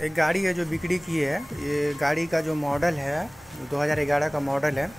एक गाड़ी है जो बिक्री की है। ये गाड़ी का जो मॉडल है 2011 का मॉडल है।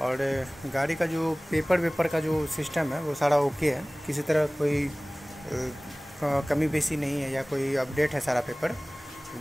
और गाड़ी का जो पेपर वेपर का जो सिस्टम है, वो सारा ओके है। किसी तरह कोई कमी बेसी नहीं है या कोई अपडेट है सारा पेपर।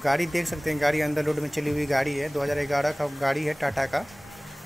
गाड़ी देख सकते हैं, गाड़ी अंदर रोड में चली हुई गाड़ी है। 2011 का गाड़ी है टाटा का।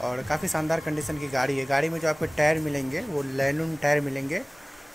और काफ़ी शानदार कंडीशन की गाड़ी है। गाड़ी में जो आपको टायर मिलेंगे, वो लैनून टायर मिलेंगे।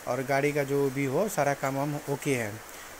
और गाड़ी का जो भी हो, सारा काम हम ओके है।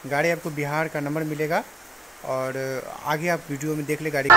गाड़ी आपको बिहार का नंबर मिलेगा। और आगे आप वीडियो में देख ले गाड़ी।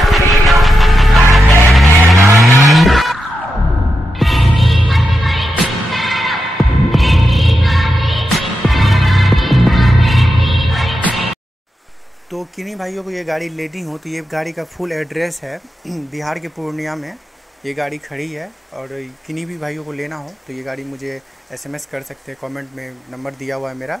तो किन्हीं भाइयों को ये गाड़ी लेनी हो तो ये गाड़ी का फुल एड्रेस है। बिहार के पूर्णिया में ये गाड़ी खड़ी है और किन्हीं भी भाइयों को लेना हो तो ये गाड़ी मुझे एसएमएस कर सकते हैं। कमेंट में नंबर दिया हुआ है मेरा।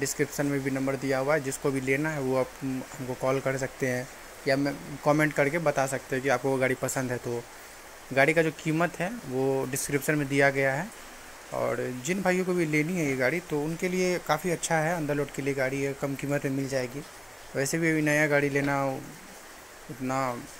डिस्क्रिप्शन में भी नंबर दिया हुआ है। जिसको भी लेना है वो आप, हमको कॉल कर सकते हैं या कमेंट करके बता सकते हैं कि आपको वो गाड़ी पसंद है तो। गाड़ी का जो कीमत है वो डिस्क्रिप्शन में दिया गया है और जिन भाइयों को भी लेनी है ये गाड़ी तो उनके लिए काफ़ी अच्छा है। अंदर लोड के लिए गाड़ी कम कीमत में मिल जाएगी। वैसे भी अभी नया गाड़ी लेना उतना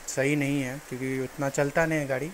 सही नहीं है, क्योंकि उतना चलता नहीं है गाड़ी।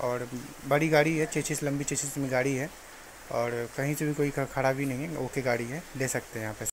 और बड़ी गाड़ी है चेचिस लंबी चेचिस में गाड़ी है। और कहीं से भी कोई खराबी नहीं है, ओके गाड़ी है, ले सकते हैं यहाँ पे